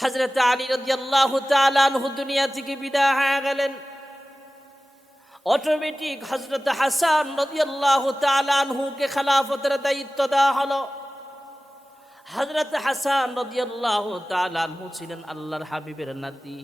হজরত আলী রাদিয়াল্লাহু তাআলা আনহু দুনিয়া থেকে বিদায় হয়ে গেলেন। অটোমেটিক হজরত হাসান রাদিয়াল্লাহু তাআলা আনহুকে খেলাফতের দায়িত্ব দেওয়া হলো। হজরত হাসান রাদিয়াল্লাহু তাআলা আনহু ছিলেন আল্লাহর হাবিবের নাতি।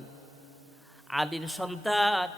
আলীর সন্তান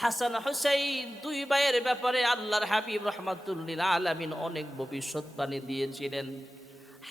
হাসান হুসাইন দুই ভাইয়ের ব্যাপারে আল্লাহর হাবিব রহমাতুল্লিল আলামিন অনেক ভবিষ্যৎবাণী দিয়েছিলেন।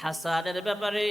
হাসানের ব্যাপারে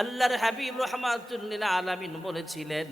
আল্লাহর হাবিব রহমাতুল্লিল আলামিন বলেছিলেন,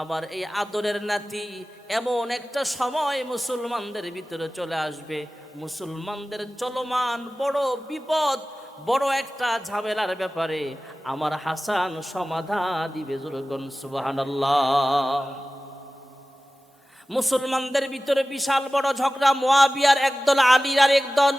আমার এই আদরের নাতি এমন একটা সময় মুসলমানদের ভিতরে চলে আসবে। মুসলমানদের চলমান বড় বিপদ, বড় একটা ঝামেলার ব্যাপারে আমার হাসান সমাধা দিবে জুরগন সুবহানাল্লাহ। মুসলমানদের ভিতরে বিশাল বড় ঝগড়া, মোয়াবিয়ার একদল, আলীর আর একদল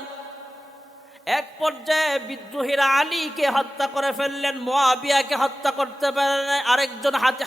এক পর্যায়ে বিদ্রোহীরা আলীকে হত্যা করে ফেললেন মোয়াবিয়াকে হত্যা করতে পারে নাই, আরেকজন হাতে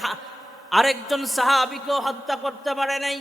আরেকজন সাহাবিকেও হত্যা করতে পারে নাই।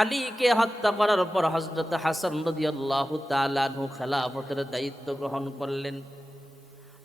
আলীকে হত্যা করার পর হজরত হাসান রাদিয়াল্লাহু তাআলা আনহু খেলাফতের দায়িত্ব গ্রহণ করলেন।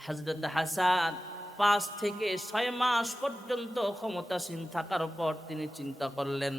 হজরত হাসান পাঁচ থেকে ছয় মাস পর্যন্ত ক্ষমতাসীন থাকার পর তিনি চিন্তা করলেন,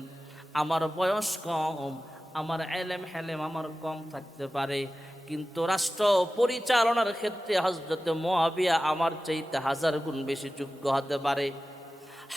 আমার বয়স কম, আমার এলেম হেলেম আমার কম থাকতে পারে কিন্তু রাষ্ট্র পরিচালনার ক্ষেত্রে হজরত মোয়াবিয়া আমার চাইতে হাজার গুণ বেশি যোগ্য হতে পারে।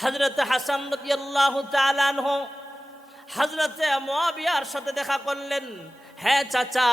হজরত হাসান আনহু হজরতে মোয়াবিয়ার সাথে দেখা করলেন হ্যাঁ চাচা,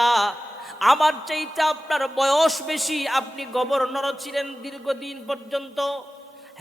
আমার চাইতে আপনার বয়স বেশি, আপনি গভর্নর ছিলেন দীর্ঘদিন পর্যন্ত।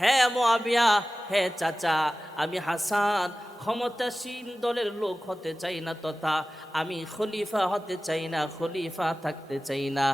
হ্যাঁ মোয়াবিয়া হ্যাঁ চাচা, আমি হাসান ক্ষমতাসীন দলের লোক হতে চাই না তথা আমি খলিফা হতে চাই না, খলিফা থাকতে চাই না।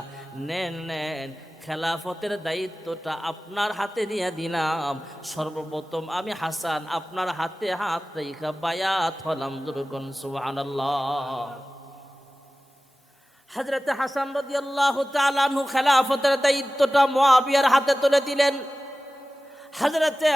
নেন নেন, খেলাফতের দায়িত্বটা আপনার হাতে দিয়ে দিলাম। সর্বপ্রথম আমি হাসান, আপনার হাতে হাত রেখা বায়াত হলাম দুর্গন সুবহানাল্লাহ। হজরত হাসান রাদিয়াল্লাহু তাআলা আনহু খেলাফতের দায়িত্বটা মুয়াবিয়ার হাতে তুলে দিলেন। হজরতে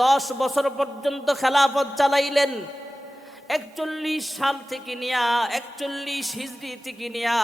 10 বছর পর্যন্ত খেলাফত চালাইলেন। একচল্লিশ সাল থেকে নিয়া, একচল্লিশ হিজড়ি থেকে নিয়া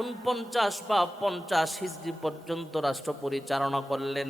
উনপঞ্চাশ বা পঞ্চাশ হিজড়ি পর্যন্ত রাষ্ট্র পরিচালনা করলেন।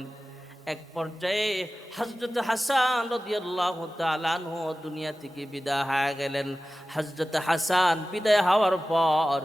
এক পর্যায়ে হজরত হাসান রদিয়াল্লাহ তালানহ দুনিয়া থেকে বিদায় হয়ে গেলেন। হজরত হাসান বিদায় হওয়ার পর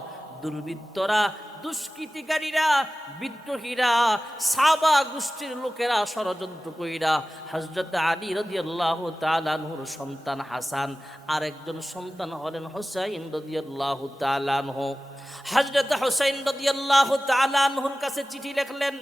দুর্বৃত্তরা দুষ্কৃতিকারীরা, বিদ্রোহীরা, সাবা গোষ্ঠীর লোকেরা, ষড়যন্ত্র কইরা হজরত আলী রদিয়াল্লাহ তালানহুর সন্তান হাসান আর একজন সন্তান হলেন হোসাইন রদিয়াল্লাহ তালানহ হজরত হোসাইন রদিয়াল্লাহ তালানহুর কাছে চিঠি লিখলেন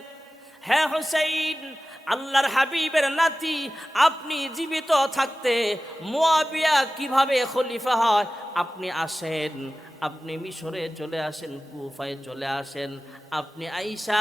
হ্যাঁ হোসাইন, আল্লাহর হাবিবের নাতি, আপনি জীবিত থাকতে মুয়াবিয়া কীভাবে খলিফা হয়? আপনি আসেন আপনি মিশরে চলে আসেন কুফায় চলে আসেন আপনি আইসা,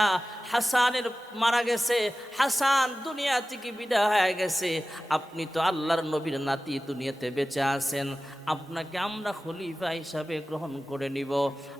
হাসানের মারা গেছে, হাসান দুনিয়া থেকে বিদায় হয়ে গেছে। আপনি তো আল্লাহর নবীর নাতি দুনিয়াতে বেঁচে আছেন। আপনাকে আমরা খলিফা হিসাবে গ্রহণ করে নিব।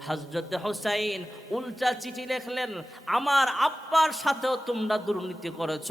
হজরত হোসাইন উল্টা চিঠি লেখলেন, আমার আব্বার সাথেও তোমরা দুর্নীতি করেছ,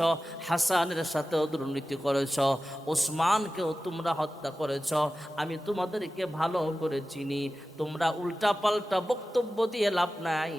হাসানের সাথেও দুর্নীতি করেছ, ওসমানকেও তোমরা হত্যা করেছ। আমি তোমাদেরকে ভালো করে চিনি। তোমরা উল্টা পাল্টা বক্তব্য দিয়ে লাভ নাই।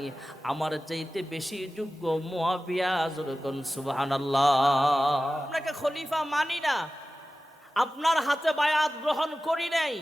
আমার চাইতে বেশি যোগ্য মুয়াবিয়া জরকন সুবহানাল্লাহ। আপনাকে খলিফা মানি না। আপনার হাতে বায়াত গ্রহণ করি নাই।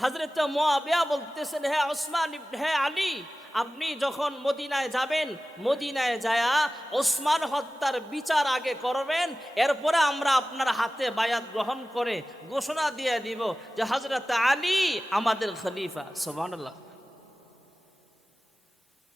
হজরত মুয়াবিয়া বলতেছেন, হে ওসমান হে আলী, আপনি যখন মদিনায় যাবেন, মদিনায় যায়া ওসমান হত্যার বিচার আগে করবেন, এরপরে আমরা আপনার হাতে বায়াত গ্রহণ করে ঘোষণা দিয়ে দিব যে হজরত আলী আমাদের খলিফা। সুবহানাল্লাহ।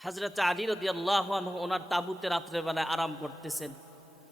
হজরত আলী রদি আল্লাহ ওনার তাবুতে রাত্রেবেলায় আরাম করতেছেন।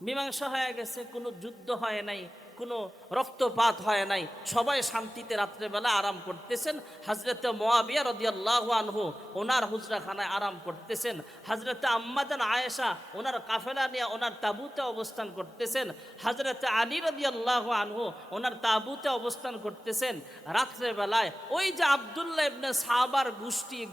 মীমাংসা হয়ে গেছে, কোনো যুদ্ধ হয় নাই। কোনো রক্তপাত হয় নাই। সবাই শান্তিতে রাত্রেবেলা আরাম করতেছেন। হজরত মোয়াবিয়া রদি আল্লাহ আনহু ওনার হুজরাখানায় আরাম করতেছেন। হজরত আম্মাদান আয়েশা ওনার কাফেলা নিয়ে ওনার তাবুতে অবস্থান করতেছেন। হজরত আলী রদি আল্লাহ আনহু ওনার তাবুতে অবস্থান করতেছেন। রাত্রেবেলায় ওই যে আবদুল্লাহ ইবনে সাহাবার গোষ্ঠী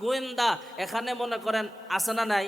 গোয়েন্দা, এখানে মনে করেন, আছে না নাই?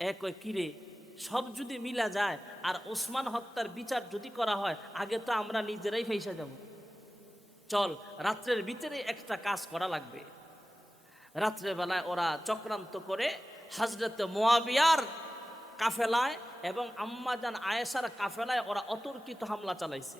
এক কিরে সব যদি মিলা যায় আর ওসমান হত্যার বিচার যদি করা হয়, আগে তো আমরা নিজেরাই ফেসে যাব। চল, রাত্রের ভিতরে একটা কাজ করা লাগবে। রাত্রেবেলায় ওরা চক্রান্ত করে হজরত মোয়াবিয়ার কাফেলায় এবং আম্মাজান আয়েশার কাফেলায় ওরা অতর্কিত হামলা চালাইছে।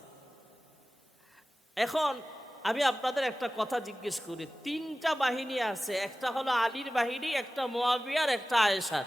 এখন আমি আপনাদের একটা কথা জিজ্ঞেস করি। তিনটা বাহিনী আছে, একটা হলো আলীর বাহিনী, একটা মোয়াবিয়ার, একটা আয়েশার।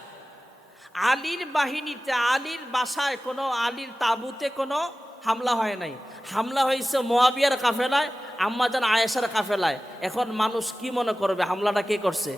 আলীর বাহিনীতে, আলীর বাসায় কোনো, আলীর তাঁবুতে কোনো হামলা হয় নাই। হামলা হয়েছে মোয়াবিয়ার কাফেলায় আম্মাজান আয়েশার কাফেলায়। এখন মানুষ কি মনে করবে? হামলাটা কে করছে?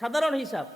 সাধারণ হিসাব।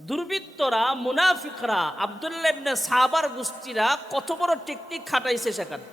দুর্বৃত্তরা, মুনাফিকরা, আবদুল্লাহ ইবনে সাহাবার গোষ্ঠীরা কত বড় টেকনিক খাটাইছে সেখানে।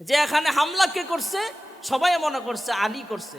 যে এখানে হামলা কে করছে? সবাই মনে করছে আলী করছে।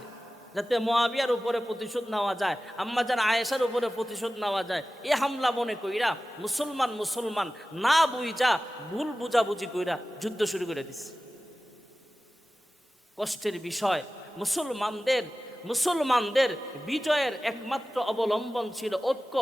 যাতে মোয়াবিয়ার উপরে প্রতিশোধ নেওয়া যায়, আম্মা যান আয়েশার উপরে প্রতিশোধ নেওয়া যায়, এ হামলা মনে কইরা মুসলমান মুসলমান না বুঝা ভুল বুঝাবুঝি কইরা যুদ্ধ শুরু করে দিছে। কষ্টের বিষয়, মুসলমানদের মুসলমানদের বিজয়ের একমাত্র অবলম্বন ছিল ঐক্য।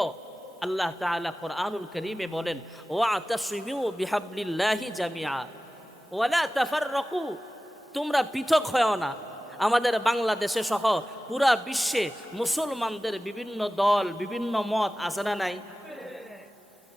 আল্লাহ তাআলা কোরআনুল করিমে বলেন ওয়া তাসমিউ জামিআ, ওয়ালা তাফাররাকু, তোমরা পৃথক হও না। আমাদের বাংলাদেশে সহ পুরা বিশ্বে মুসলমানদের বিভিন্ন দল, বিভিন্ন মত আছে না নাই?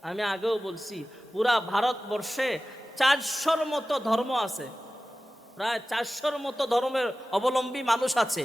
আমি আগেও বলছি, পুরা ভারতবর্ষে চারশোর মতো ধর্ম আছে। প্রায় চারশোর মতো ধর্মের অবলম্বী মানুষ আছে।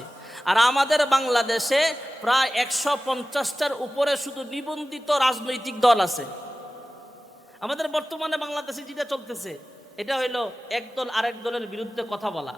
আর আমাদের বাংলাদেশে প্রায় একশো পঞ্চাশটার উপরে শুধু নিবন্ধিত রাজনৈতিক দল আছে। আমাদের বর্তমানে বাংলাদেশে যেটা চলতেছে, এটা হইল এক দল আরেক দলের বিরুদ্ধে কথা বলা।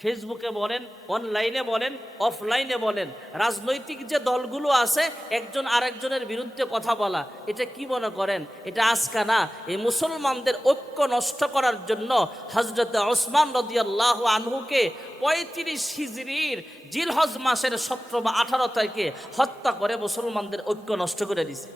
ফেসবুকে বলেন, অনলাইনে বলেন, অফলাইনে বলেন, রাজনৈতিক যে দলগুলো আছে, একজন আরেকজনের বিরুদ্ধে কথা বলা, এটা কি মনে করেন? এটা আজকা না, এই মুসলমানদের ঐক্য নষ্ট করার জন্য হজরত ওসমান রদিয়াল্লাহ আনহুকে পঁয়ত্রিশ হিজড়ির জিলহজ মাসের সতেরো বা আঠারো তারিখে হত্যা করে মুসলমানদের ঐক্য নষ্ট করে দিছে।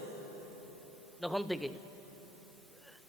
তখন থেকে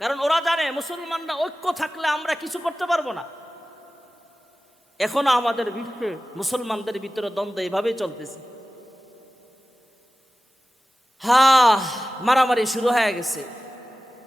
কারণ ওরা জানে, মুসলমানরা ঐক্য থাকলে আমরা কিছু করতে পারব না। এখনও আমাদের বিশ্বে মুসলমানদের ভিতরে দ্বন্দ্ব এভাবেই চলতেছে। হা, মারামারি শুরু হয়ে গেছে।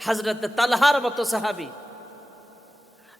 হাজরতে তালহার মতো সাহাবি,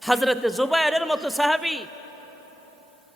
হাজরতে জুবাইরের মতো সাহাবি,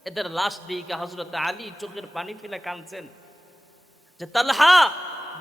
এদের লাশ দিকে হজরত আলী চোখের পানি ফেলে কাঁদছেন যে, তালহা,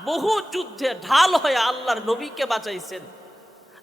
বহু যুদ্ধে ঢাল হয়ে আল্লাহর নবীকে বাঁচাইছেন।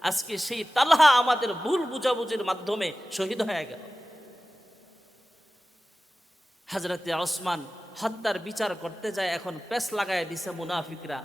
আজকে সেই তালহা আমাদের ভুল বুঝাবুঝির মাধ্যমে শহীদ হয়ে গেল। হাজরতে ওসমান হত্যার বিচার করতে যায়, এখন পেস লাগায় দিছে মুনাফিকরা।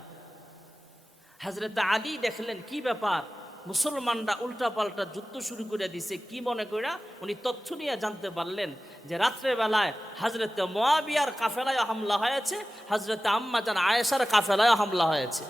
হাজরতে আলী দেখলেন, কি ব্যাপার? মুসলমানরা উল্টা পাল্টা যুদ্ধ শুরু করে দিছে, কি মনে কইরা? উনি তথ্য নিয়ে জানতে পারলেন যে রাত্রে বেলায় হাজরতে মোয়াবিয়ার কাফেলায় হামলা হয়েছে হাজরতে আম্মাজান আয়েশার কাফেলায় হামলা হয়েছে।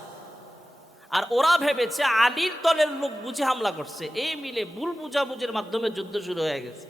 আর ওরা ভেবেছে আলীর দলের লোক বুঝে হামলা করছে, এই মিলে ভুল বুঝাবুঝির মাধ্যমে যুদ্ধ শুরু হয়ে গেছে।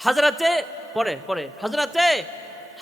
হাজরাতে পরে পরে। হাজরাতে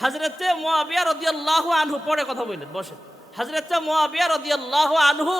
হাজরাতে মোয়াবিয়া রদিয়াল্লাহ আনহু, পরে কথা বললেন বসে হাজরাতে মোয়াবিয়া রদিয়াল্লাহ আনহু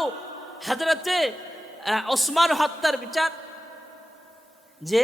হাজরাতে ওসমান হত্যার বিচার, যে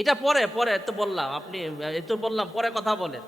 এটা পরে পরে তো বললাম, আপনি তো বললাম, পরে কথা বলেন।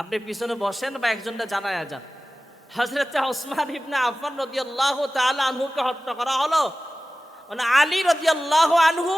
আপনি পিছনে বসেন বা একজনটা জানায় যান। হজরত ওসমান ইবনে আফান রদিয়াল্লাহ তাআলা আনহুকে হত্যা করা হলো। মানে আলী রদিয়াল্লাহ আনহু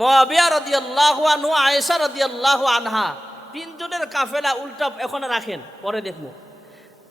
মুয়াবিয়া রদিয়াল্লাহু আনহু, আয়েশা রদিয়াল্লাহু আনহা, তিনজনের কাফেলা উল্টা এখন রাখেন, পরে দেখব।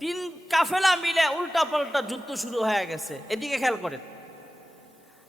তিন কাফেলা মিলে উল্টা পাল্টা যুদ্ধ শুরু হয়ে গেছে, এদিকে খেয়াল করেন।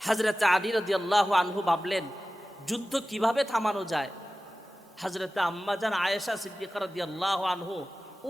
হাজরত আলী রদিয়াল্লাহু আনহু ভাবলেন, যুদ্ধ কীভাবে থামানো যায়? হাজরত আম্মাজান আয়েশা সিদ্দিকার দিয়াল্লাহ আনহু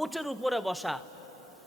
উটের উপরে বসা,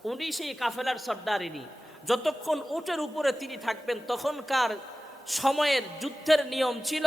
উনি সেই কাফেলার সর্দারিনী। যতক্ষণ উটের উপরে তিনি থাকবেন, তখনকার সময়ের যুদ্ধের নিয়ম ছিল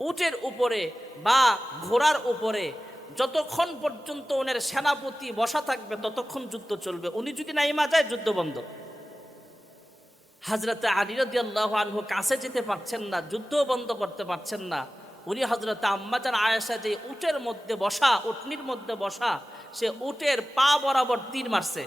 উটের উপরে বা ঘোড়ার উপরে যতক্ষণ পর্যন্ত ওনার সেনাপতি বসা থাকবে, ততক্ষণ যুদ্ধ চলবে। উনি যদি নাইমা যায়, যুদ্ধ বন্ধ। হাজরতে আলী রাদিয়াল্লাহু আনহু কাছে যেতে পারছেন না, যুদ্ধ বন্ধ করতে পারছেন না। উনি হজরত আম্মাজান আয়েশা যে উটের মধ্যে বসা, উটনির মধ্যে বসা, সে উটের পা বরাবর তীর মারছে।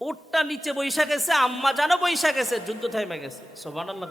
উটটা নিচে বৈশা গেছে, আম্মা জানো বৈশা গেছে, যুদ্ধ থেমে গেছে। সোবানাল্লাহ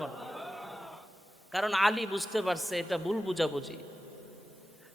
কারণ আলী বুঝতে পারছে, এটা ভুল বুঝাবুঝি।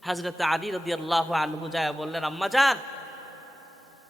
হাজরত আলী রদি আল্লাহ আনহু যায় বললেন, আম্মা যান।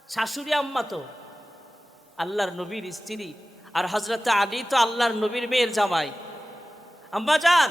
শাশুড়ি আম্মা তো। আল্লাহর নবীর স্ত্রী। আর হজরত আলী তো আল্লাহর নবীর মেয়ের জামাই। আম্মা যান,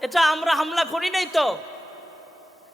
এটা আমরা হামলা করি নাই তো।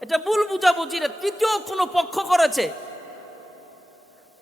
এটা ভুল বুঝাবুঝির তৃতীয় কোনো পক্ষ করেছে।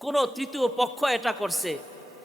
কোনো তৃতীয় পক্ষ এটা করছে,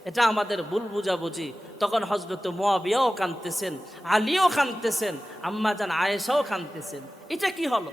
এটা আমাদের ভুল বুঝাবুঝি। তখন হজরত মোয়াবিয়াও কানতেছেন আলীও কানতেছেন আম্মাজান আয়েশাও কানতেছেন এটা কি হলো?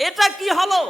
এটা কি হলো?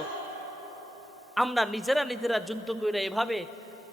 আমরা নিজেরা নিজেরা যুদ্ধ করে এভাবে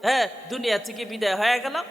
হ্যাঁ দুনিয়া থেকে বিদায় হয়ে গেলাম।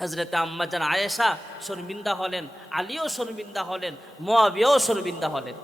হজরত আম্মাজান আয়েশা শর্মিন্দা হলেন, আলীও শর্মিন্দা হলেন মোয়াবিয়াও শর্মিন্দা হলেন।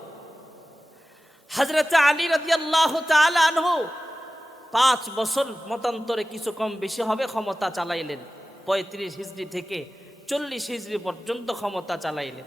হজরত আলী রাদিয়াল্লাহু আনহু পাঁচ বছর মতান্তরে কিছু কম বেশি হবে, ক্ষমতা চালাইলেন। পঁয়ত্রিশ হিজড়ি থেকে চল্লিশ হিজড়ি পর্যন্ত ক্ষমতা চালাইলেন।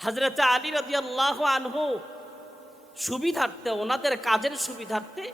হজরত আলী রাদিয়াল্লাহ আনহু সুবিধার্থে, ওনাদের কাজের সুবিধার্থে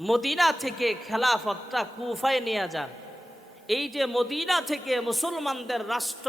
মদিনা থেকে খেলাফতটা কুফায় নিয়ে যান। এই যে মদিনা থেকে মুসলমানদের রাষ্ট্র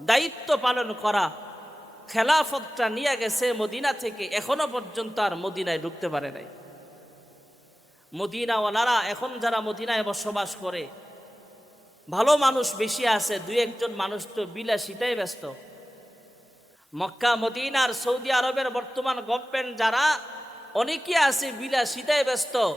দায়িত্ব পালন করা খেলাফতটা নিয়ে গেছে মদিনা থেকে, এখনও পর্যন্ত আর মদিনায় ঢুকতে পারে নাই। মদিনাওয়ালারা এখন যারা মদিনায় বসবাস করে, ভালো মানুষ বেশি আছে, দুই একজন মানুষ তো বিলাসিতায় ব্যস্ত। মক্কা মদিনার সৌদি আরবের বর্তমান গভর্নমেন্ট যারা, অনেকে আছে বিলাসিতায় ব্যস্ত।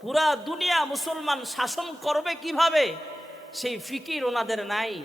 পুরা দুনিয়া মুসলমান শাসন করবে কীভাবে, সেই ফিকির ওনাদের নাই।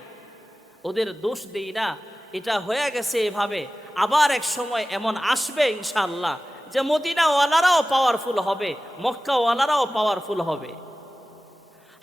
ওদের দোষ দেই না। এটা হয়ে গেছে এভাবে। আবার এক সময় এমন আসবে ইনশাআল্লাহ। যে মদিনাওয়ালারাও পাওয়ারফুল হবে, মক্কাওয়ালারাও পাওয়ারফুল হবে।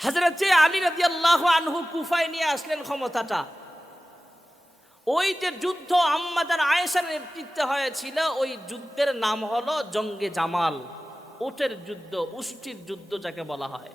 হাজরত যে আলী রাজি আল্লাহ আনহু কুফায় নিয়ে আসলেন ক্ষমতাটা, ওই যে যুদ্ধ আম্মাদার আয়েশার নেতৃত্বে হয়েছিল, ওই যুদ্ধের নাম হলো জঙ্গে জামাল, উটের যুদ্ধ, উষ্টির যুদ্ধ যাকে বলা হয়।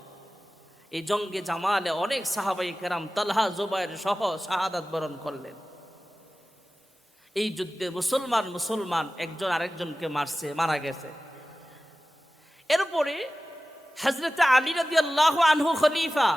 এই জঙ্গে জামালে অনেক সাহাবাই কেরাম তালহা, জোবাইর সহ শাহাদাত বরণ করলেন। এই যুদ্ধে মুসলমান মুসলমান, একজন আরেকজনকে মারছে, মারা গেছে। এরপরে হজরত আলী রাজি আল্লাহ আনহু খলিফা,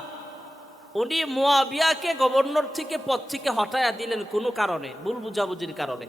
উনি মোয়াবিয়াকে গভর্নর থেকে পদ থেকে হটায়া দিলেন কোনো কারণে, ভুল বুঝাবুঝির কারণে।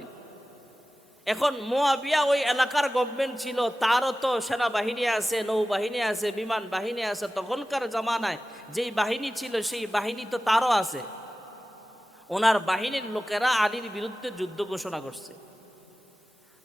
এখন মোয়াবিয়া ওই এলাকার গভর্নমেন্ট ছিল, তারও তো সেনাবাহিনী আছে, নৌবাহিনী আছে, বিমান বাহিনী আছে, তখনকার জামানায় যেই বাহিনী ছিল, সেই বাহিনী তো তারও আছে। ওনার বাহিনীর লোকেরা আলীর বিরুদ্ধে যুদ্ধ ঘোষণা করছে।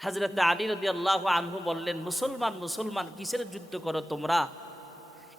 হাজরত আলী রদি আল্লাহ আনহু বললেন, মুসলমান মুসলমান, কিসের যুদ্ধ করো তোমরা?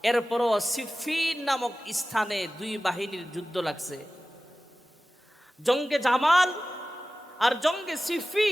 এরপরও সিফিন নামক স্থানে দুই বাহিনীর যুদ্ধ লাগছে। জঙ্গে জামাল আর জঙ্গে সিফি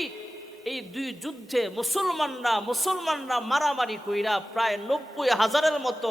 এই দুই যুদ্ধে মুসলমানরা মুসলমানরা মারামারি কইরা প্রায় নব্বই হাজারের মতো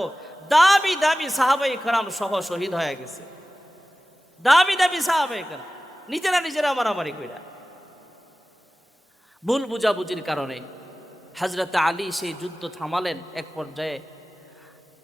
দামি দামি সাহাবাই কারাম সহ শহীদ হয়ে গেছে। দামি সাহাবাই কারাম নিজেরা নিজেরা মারামারি কইরা। ভুল বুঝাবুঝির কারণে হাজরত আলী সেই যুদ্ধ থামালেন এক পর্যায়ে।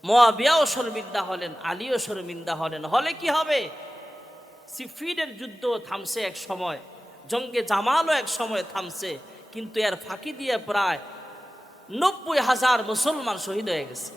মোয়াবিয়াও শর্মিন্দা হলেন, আলীও শর্মিন্দা হলেন। হলে কি হবে? সিফিনের যুদ্ধ থামছে এক সময়, জঙ্গে জামালও এক সময় থামছে, কিন্তু এর ফাঁকি দিয়ে প্রায় নব্বই হাজার মুসলমান শহীদ হয়ে গেছে।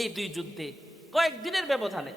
এই দুই যুদ্ধে কয়েকদিনের ব্যবধানে।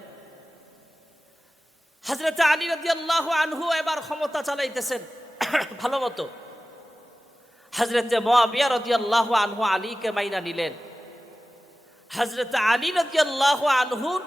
হাজরত আলী রাজি আল্লাহ আনহু এবার ক্ষমতা চালাইতেছেন। ভালো মতো। হজরত মোয়াবিয়া রদি আল্লাহ আনহু আলীকে মাইনা নিলেন। হজরত আলী রদি আল্লাহ আনহুর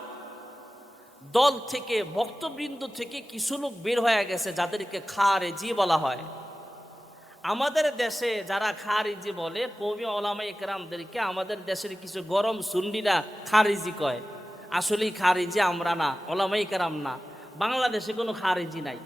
দল থেকে ভক্তবৃন্দ থেকে কিছু লোক বের হয়ে গেছে যাদেরকে খারেজি বলা হয়। আমাদের দেশে যারা খারিজি বলে কবি ওলামা একরামদেরকে আমাদের দেশের কিছু গরম সুন্ডিরা খারিজি কয়। আসলেই খারিজি আমরা না ওলামা একরাম না। বাংলাদেশে কোনো খারিজি নাই।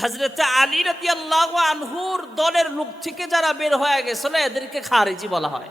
হজরত আলী রতি আল্লাহ আনহুর দলের লোক থেকে যারা বের হয়ে গেছিল, এদেরকে খারিজি বলা হয়।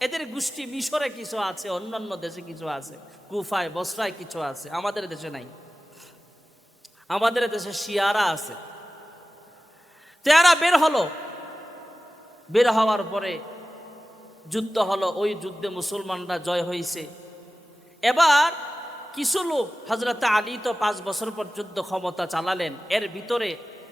এদের গোষ্ঠী মিশরে কিছু আছে, অন্যান্য দেশে কিছু আছে, কুফায়, বসরায় কিছু আছে, আমাদের দেশে নাই। আমাদের দেশে শিয়ারা আছে। তেরা বের হলো। বের হওয়ার পরে যুদ্ধ হলো, ওই যুদ্ধে মুসলমানরা জয় হয়েছে এবার কিছু লোক হজরত আলী তো পাঁচ বছর পর্যন্ত ক্ষমতা চালালেন। এর ভিতরে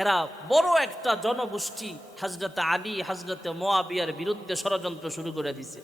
এরা বড় একটা জনগোষ্ঠী হজরত আলী হজরত মোয়াবিয়ার বিরুদ্ধে ষড়যন্ত্র শুরু করে দিছে।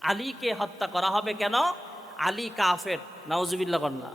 আলীকে হত্যা করা হবে কেন? আলী কাফের নাউজুবিল্লা কন্যা।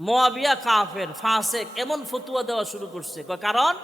মোয়াবিয়া কাফের, ফাঁসেক, এমন ফতুয়া দেওয়া শুরু করছে। কারণ?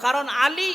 কারণ আলী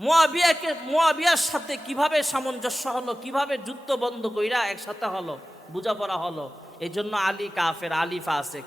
মোয়াবিয়াকে, মোয়াবিয়ার সাথে কীভাবে সামঞ্জস্য হলো, কীভাবে যুদ্ধ বন্ধ কইরা একসাথে হলো বোঝাপড়া হলো। এই জন্য আলী কাফের আলী ফাসেক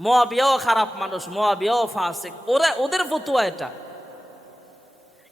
মোয়াবিয়াও খারাপ মানুষ, মোয়াবিয়াও ফাসেক। ওরা, ওদের ফতুয়া এটা।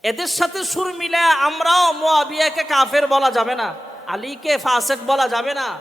এদের সাথে সুর মিলে আমরাও মোয়াবিয়াকে কাফের বলা যাবে না, আলীকে ফাসেক বলা যাবে না।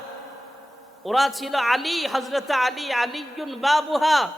ওরা ছিল আলী হজরত আলী আলীগুন বাবুহা।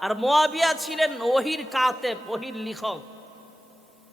আর মোয়াবিয়া ছিলেন ওহির কাতেব, ওহির লিখক।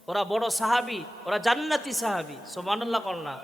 ওরা বড় সাহাবি, ওরা জান্নাতি সাহাবি। সোমানুল্লাহ কন্যা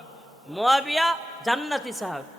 মোয়াবিয়া জান্নাতি সাহাবি।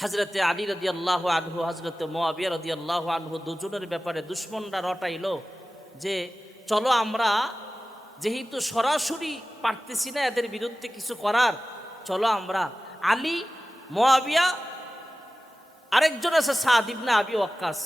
হজরতে আলী রদি আল্লাহ আনহু হজরতে মোয়াবিয়া রদি আল্লাহ আনহু দুজনের ব্যাপারে দুশ্মনরা রটাইল যে, চলো আমরা যেহেতু সরাসরি পারতেছি না এদের বিরুদ্ধে কিছু করার, চলো আমরা আলী, মোয়াবিয়া, আরেকজন আছে সাদ ইবনা আবি ওয়াক্কাস।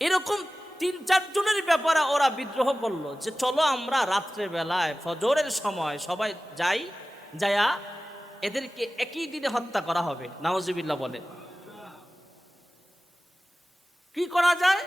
এরকম তিন চারজনের ব্যাপারে ওরা বিদ্রোহ করল যে, চলো আমরা রাত্রে বেলায় ফজরের সময় সবাই যাই, যায়া এদেরকে একই দিনে হত্যা করা হবে নাওজিবিল্লা বলে। কি করা যায়?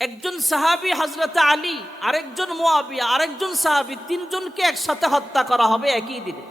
একজন সাহাবি হজরত আলী, আরেকজন মোয়াবিয়া, আরেকজন সাহাবি, তিনজনকে একসাথে হত্যা করা হবে একই দিনে।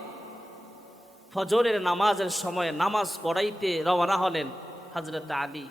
ফজরের নামাজের সময় নামাজ পড়াইতে রওনা হলেন হজরত আলী।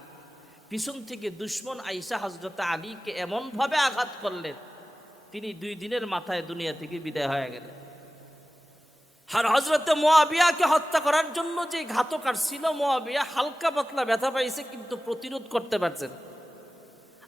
পিছন থেকে দুশ্মন আইসা হজরত আলীকে এমনভাবে আঘাত করলেন, তিনি দুই দিনের মাথায় দুনিয়া থেকে বিদায় হয়ে গেলেন। আর হজরতে মোয়াবিয়াকে হত্যা করার জন্য যে ঘাতক আর ছিল মোয়াবিয়া হালকা পাতলা ব্যথা পাইছে, কিন্তু প্রতিরোধ করতে পারছেন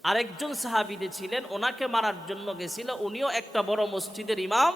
আরেকজন সাহাবিদে ছিলেন, ওনাকে মারার জন্য গেছিল, উনিও একটা বড় মসজিদের ইমাম।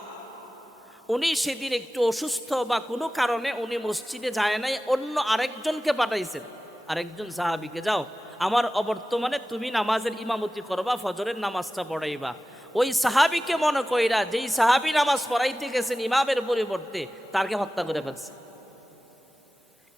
উনি সেদিন একটু অসুস্থ বা কোনো কারণে উনি মসজিদে যায় নাই, অন্য আরেকজনকে পাঠাইছেন। আরেকজন সাহাবিকে, যাও, আমার অবর্তমানে তুমি নামাজের ইমামতি করবা, ফজরের নামাজটা পড়াইবা। ওই সাহাবিকে মনে কইরা, যেই সাহাবি নামাজ পড়াইতে গেছেন, ইমামের পরিবর্তে, তারকে হত্যা করে ফেলছে।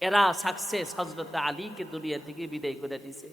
এরা সাকসেস হজরত আলীকে দুনিয়া থেকে বিদায় করে দিছে।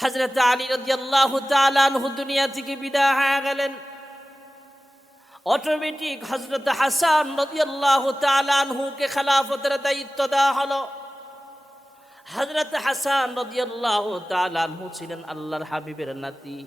হজরত আলী রাদিয়াল্লাহু তাআলা আনহু দুনিয়া থেকে বিদায় হয়ে গেলেন। অটোমেটিক হজরত হাসান রাদিয়াল্লাহু তাআলা আনহুকে খেলাফতের দায়িত্ব দেওয়া হলো। হজরত হাসান রাদিয়াল্লাহু তাআলা আনহু ছিলেন আল্লাহর হাবিবের নাতি।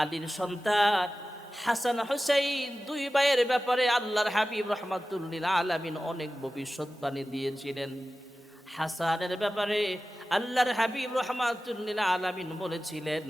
আলীর সন্তান, হাসান হুসাইন, দুই ভাইয়ের ব্যাপারে আল্লাহর হাবিব রহমাতুল্লিল আলামিন অনেক ভবিষ্যৎবাণী দিয়েছিলেন। হাসানের ব্যাপারে আল্লাহর হাবিব রহমাতুল্লিল আলামিন বলেছিলেন,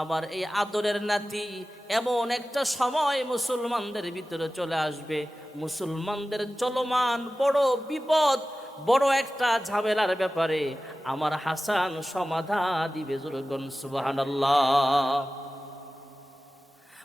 আমার এই আদরের নাতি এমন একটা সময় মুসলমানদের ভিতরে চলে আসবে। মুসলমানদের চলমান বড় বিপদ, বড় একটা ঝামেলার ব্যাপারে আমার হাসান সমাধা দিবে জুরগন সুবহানাল্লাহ।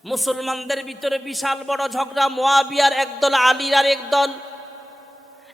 মুসলমানদের ভিতরে বিশাল বড় ঝগড়া, মোয়াবিয়ার একদল আলীর আর একদল।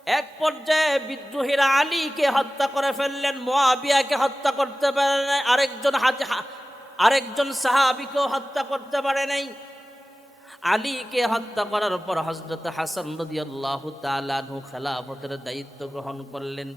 এক পর্যায়ে বিদ্রোহীরা আলীকে হত্যা করে ফেললেন, মোয়াবিয়াকে হত্যা করতে পারে নাই, আরেকজন আরেকজন সাহাবিকেও হত্যা করতে পারে নাই। আলীকে হত্যা করার পর হজরত হাসান রদি আল্লাহ তালু খেলাফতের দায়িত্ব গ্রহণ করলেন।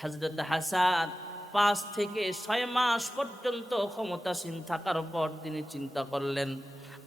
হজরত হাসান পাঁচ থেকে ছয় মাস পর্যন্ত ক্ষমতাসীন থাকার পর তিনি চিন্তা করলেন,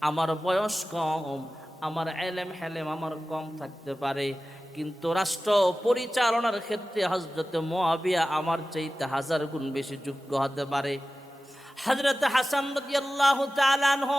আমার বয়স কম, আমার এলেম হেলেম আমার কম থাকতে পারে। কিন্তু রাষ্ট্র পরিচালনার ক্ষেত্রে হজরত মোয়াবিয়া আমার চাইতে হাজার গুণ বেশি যোগ্য হতে পারে। হজরত হাসান আল্লাহ তালানহ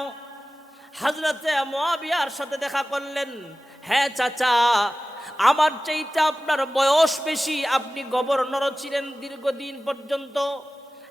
হজরতে মোয়াবিয়ার সাথে দেখা করলেন হ্যাঁ চাচা আমার চাইতে আপনার বয়স বেশি, আপনি গভর্নর ছিলেন দীর্ঘদিন পর্যন্ত।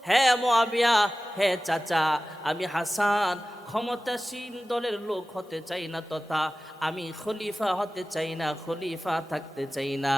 হ্যাঁ মোয়াবিয়া হ্যাঁ চাচা, আমি হাসান, ক্ষমতাসীন দলের লোক হতে চাই না তথা, আমি খলিফা হতে চাই না, খলিফা থাকতে চাই না।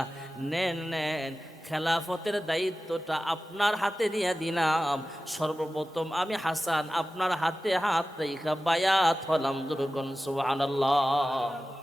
নেন নেন, খেলাফতের দায়িত্বটা আপনার হাতে নিয়ে দিলাম। সর্বপ্রথম আমি হাসান, আপনার হাতে হাত রেখা বায়াত হলাম দুর্গন সুবহানাল্লাহ।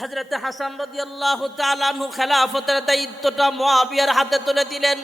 হজরত হাসান রদি আল্লাহ তালু খেলাফতের দায়িত্বটা মোয়াবিয়ার হাতে তুলে দিলেন।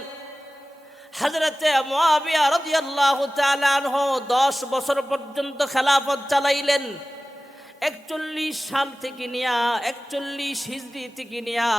হজরতে মোয়াবিয়া রদি আল্লাহ তালানহ দশ বছর পর্যন্ত খেলাফত চালাইলেন। একচল্লিশ সাল থেকে নিয়া একচল্লিশ হিজড়ি থেকে নিয়া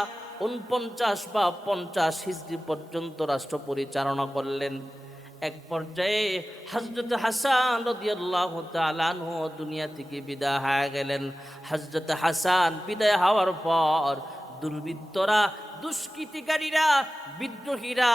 উনপঞ্চাশ বা পঞ্চাশ হিজড়ি পর্যন্ত রাষ্ট্র পরিচালনা করলেন। এক পর্যায়ে হজরত হাসান রদিয়াল্লাহ তালানহ দুনিয়া থেকে বিদায় হয়ে গেলেন। হজরত হাসান বিদায় হওয়ার পর দুর্বৃত্তরা, দুষ্কৃতিকারীরা, বিদ্রোহীরা,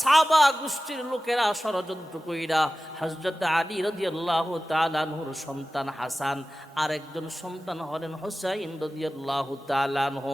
সাবা গোষ্ঠীর লোকেরা ষড়যন্ত্র কইরা হজরত আলী রদিয়াল্লাহ তালানহুর সন্তান হাসান আরেকজন সন্তান হলেন হোসাইন রদিয়াল্লাহ তালানহ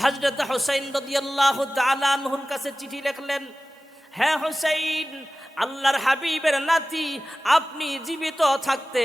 হজরত হোসাইন রদিয়াল্লাহ তালানহুর কাছে চিঠি লিখলেন হ্যাঁ হোসাইন, আল্লাহর হাবিবের নাতি, আপনি জীবিত থাকতে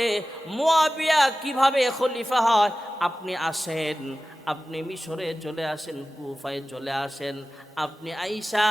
মোয়াবিয়া কীভাবে খলিফা হয়? আপনি আসেন, আপনি মিশরে চলে আসেন, কুফায় চলে আসেন আপনি আইসা,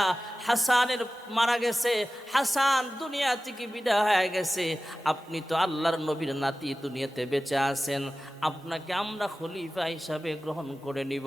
হাসানের মারা গেছে, হাসান দুনিয়া থেকে বিদায় হয়ে গেছে। আপনি তো আল্লাহর নবীর নাতি দুনিয়াতে বেঁচে আছেন। আপনাকে আমরা খলিফা হিসাবে গ্রহণ করে নিব।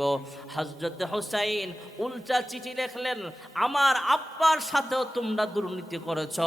হজরত হোসাইন উল্টা চিঠি লেখলেন, আমার আব্বার সাথেও তোমরা দুর্নীতি করেছ,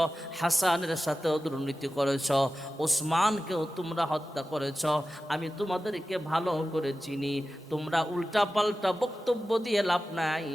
হাসানের সাথেও দুর্নীতি করেছ, ওসমানকেও তোমরা হত্যা করেছ। আমি তোমাদেরকে ভালো করে চিনি। তোমরা উল্টা পাল্টা বক্তব্য দিয়ে লাভ নাই।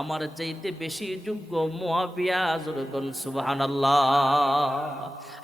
আমার চাইতে বেশি যোগ্য মোয়াবিয়া জোরগন সুবহানাল্লাহ।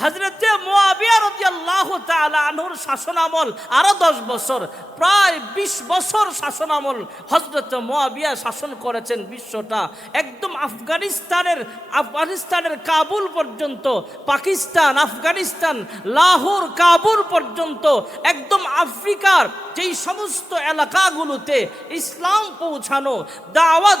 হযরতে মুয়াবিয়া রাদিয়াল্লাহু তাআলা আনহুর শাসনামল আরও 10 বছর, প্রায় 20 বছর শাসনামল হযরত মুয়াবিয়া শাসন করেছেন বিশ্বটা। একদম আফগানিস্তানের আফগানিস্তানের কাবুল পর্যন্ত, পাকিস্তান, আফগানিস্তান, লাহোর, কাবুল পর্যন্ত, একদম আফ্রিকার যেই সমস্ত এলাকাগুলোতে ইসলাম পৌঁছানো, দাওয়াত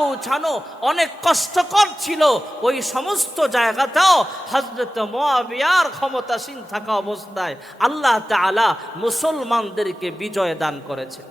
পৌঁছানো অনেক কষ্টকর ছিল। ওই সমস্ত জায়গাটাও হজরত মোয়াবিয়ার ক্ষমতাসীন থাকা অবস্থায় আল্লাহ তাআলা মুসলমানদেরকে বিজয় দান করেছে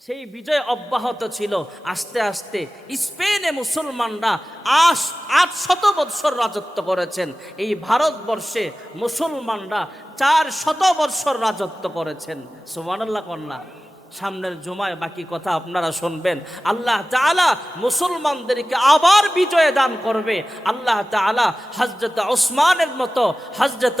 সেই বিজয় অব্যাহত ছিল। আস্তে আস্তে স্পেনে মুসলমানরা আশ, আট শত বৎসর রাজত্ব করেছেন। এই ভারতবর্ষে মুসলমানরা চার শত বৎসর রাজত্ব করেছেন। সুবহানাল্লাহ কন্যা। সামনের জুমায় বাকি কথা আপনারা শুনবেন। আল্লাহ তাআলা মুসলমানদেরকে আবার বিজয় দান করবে। আল্লাহ তাআলা হজরত ওসমানের মতো হজরত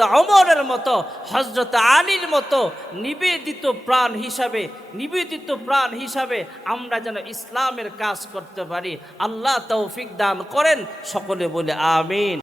অমরের মতো হজরত আলীর মতো নিবেদিত প্রাণ হিসাবে, নিবেদিত প্রাণ হিসাবে আমরা যেন ইসলামের কাজ করতে পারি। আল্লাহ তৌফিক দান করেন, সকলে বলে আমিন।